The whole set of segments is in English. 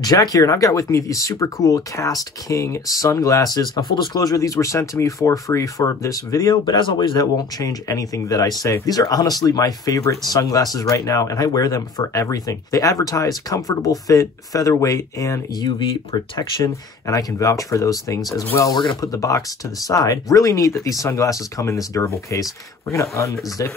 Jack here, and I've got with me these super cool KastKing sunglasses. Now, full disclosure, these were sent to me for free for this video, but as always, that won't change anything that I say. These are honestly my favorite sunglasses right now, and I wear them for everything. They advertise comfortable fit, featherweight, and UV protection, and I can vouch for those things as well. We're gonna put the box to the side. Really neat that these sunglasses come in this durable case. We're gonna unzip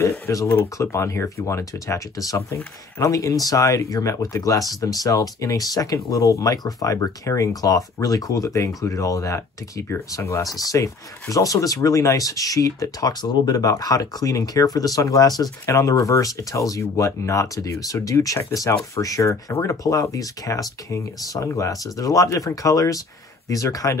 it. There's a little clip on here if you wanted to attach it to something. And on the inside, you're met with the glasses themselves in a second little microfiber carrying cloth. Really cool that they included all of that to keep your sunglasses safe. There's also this really nice sheet that talks a little bit about how to clean and care for the sunglasses. And on the reverse, it tells you what not to do. So do check this out for sure. And we're to pull out these KastKing sunglasses. There's a lot of different colors. These are kind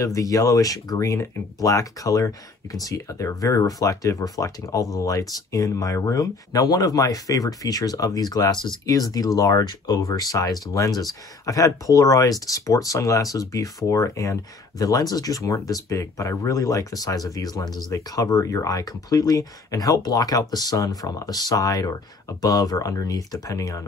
of the yellowish green and black color. You can see they're very reflective, reflecting all the lights in my room. Now, one of my favorite features of these glasses is the large oversized lenses. I've had polarized sports sunglasses before and the lenses just weren't this big, but I really like the size of these lenses. They cover your eye completely and help block out the sun from the side or above or underneath, depending on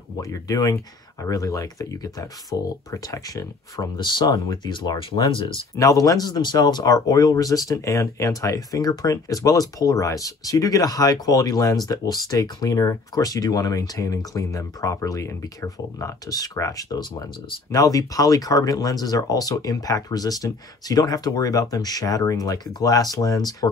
what you're doing. I really like that you get that full protection from the sun with these large lenses. Now the lenses themselves are oil resistant and anti-fingerprint as well as polarized. So you do get a high quality lens that will stay cleaner. Of course you do want to maintain and clean them properly and be careful not to scratch those lenses. Now the polycarbonate lenses are also impact resistant so you don't have to worry about them shattering like a glass lens or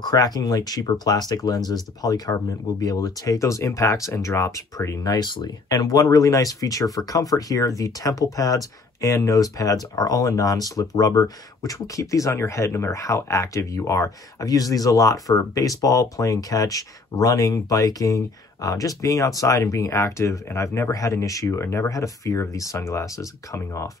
cracking like cheaper plastic lenses. The polycarbonate will be able to take those impacts and drops pretty nicely. And one really nice feature for comfort here, the temple pads and nose pads are all in non-slip rubber, which will keep these on your head no matter how active you are. I've used these a lot for baseball, playing catch, running, biking, uh, just being outside and being active, and I've never had an issue or never had a fear of these sunglasses coming off.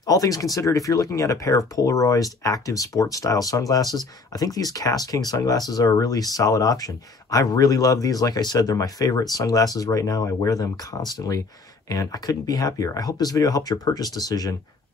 All things considered, if you're looking at a pair of polarized active sports style sunglasses, I think these KastKing sunglasses are a really solid option. I really love these. Like I said, they're my favorite sunglasses right now. I wear them constantly and I couldn't be happier. I hope this video helped your purchase decision.